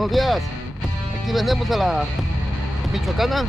Buenos días. Aquí vendemos a la Michoacana,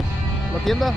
la tienda.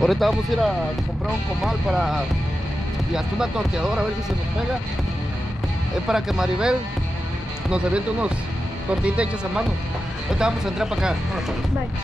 Ahorita vamos a ir a comprar un comal para y hasta una torteadora a ver si se nos pega. Es para que Maribel nos aviente unos tortillitas hechas a mano. Ahorita vamos a entrar para acá. Bye.